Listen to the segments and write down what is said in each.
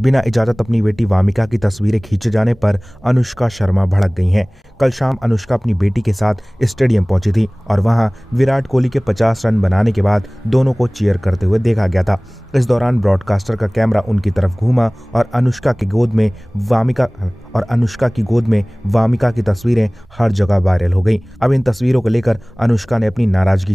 बिना इजाज़त अपनी बेटी वामिका की तस्वीरें खींचे जाने पर अनुष्का शर्मा भड़क गई हैं। कल शाम अनुष्का अपनी बेटी के साथ स्टेडियम पहुँची थी और वहाँ विराट कोहली के 50 रन बनाने के बाद दोनों को चीयर करते हुए देखा गया था। इस दौरान ब्रॉडकास्टर का कैमरा उनकी तरफ़ घूमा और अनुष्का की गोद में वामिका, और अनुष्का की गोद में वामिका की तस्वीरें हर जगह वायरल हो गई। अब इन तस्वीरों को लेकर अनुष्का ने अपनी नाराज़गी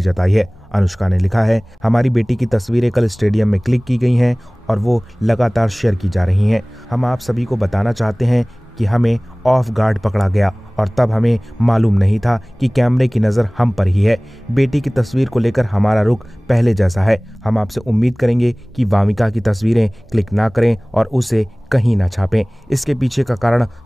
जताई है। अनुष्का ने लिखा है, हमारी बेटी की तस्वीरें कल स्टेडियम में क्लिक की गई हैं और वो लगातार शेयर की जा रही हैं। हम आप सभी को बताना चाहते हैं कि हमें ऑफ़ गार्ड पकड़ा गया और तब हमें मालूम नहीं था कि कैमरे की नज़र हम पर ही है। बेटी की तस्वीर को लेकर हमारा रुख पहले जैसा है। हम आपसे उम्मीद करेंगे कि वामिका की तस्वीरें क्लिक ना करें और उसे कहीं ना छापें। इसके पीछे का कारण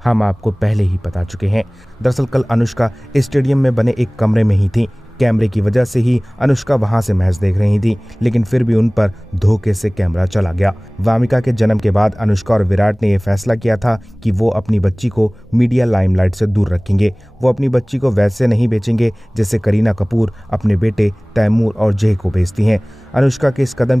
हम आपको पहले ही बता चुके हैं। दरअसल कल अनुष्का स्टेडियम में बने एक कमरे में ही थी। कैमरे की वजह से ही अनुष्का वहाँ से महज देख रही थी, लेकिन फिर भी उन पर धोखे से कैमरा चला गया। वामिका के जन्म के बाद अनुष्का और विराट ने यह फैसला किया था कि वो अपनी बच्ची को मीडिया लाइमलाइट से दूर रखेंगे। वो अपनी बच्ची को वैसे नहीं बेचेंगे, जैसे करीना कपूर अपने बेटे तैमूर और जय को बेचती हैं। अनुष्का के इस कदम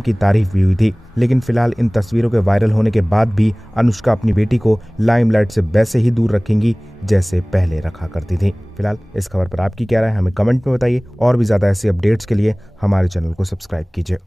की तारीफ़ भी हुई थी, लेकिन फ़िलहाल इन तस्वीरों के वायरल होने के बाद भी अनुष्का अपनी बेटी को लाइमलाइट से वैसे ही दूर रखेंगी, जैसे पहले रखा करती थी। फ़िलहाल इस खबर पर आपकी क्या राय हमें कमेंट में बताइए। और भी ज़्यादा ऐसे अपडेट्स के लिए हमारे चैनल को सब्सक्राइब कीजिए।